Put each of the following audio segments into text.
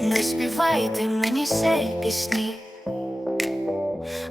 Не співайте мені сей пісні,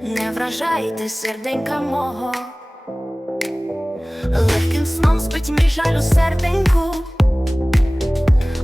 не вражайте серденька мого, легким сном спить мій жаль у серденьку,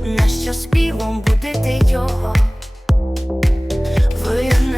нащо співом будити його?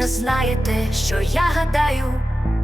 Знаєте, що я гадаю,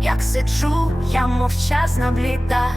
як сиджу, я мовчазна бліда.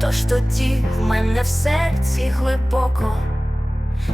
Тож тоді в мене в серці глибоко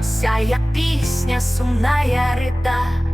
сяє пісня, сумна я рида.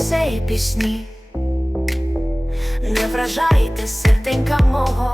Мені пісні, не вражайте серденька мого.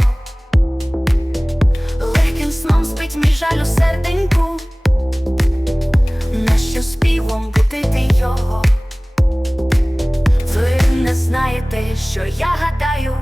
Легким сном спить мій жаль у серденьку, нащо співом будити його? Ви не знаєте, що я гадаю,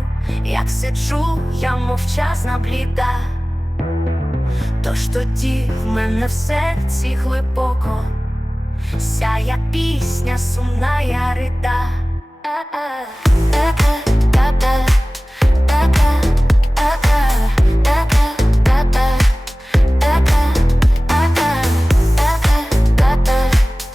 як сиджу, я мовчазна бліда. Тож тоді в мене в серці глибоко сяє пісня, сумна я рида.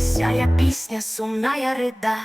Сяя пісня, сумна я рида.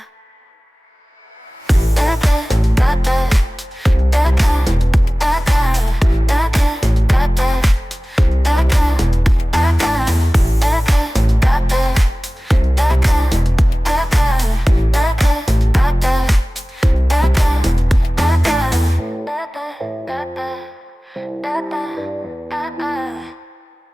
da da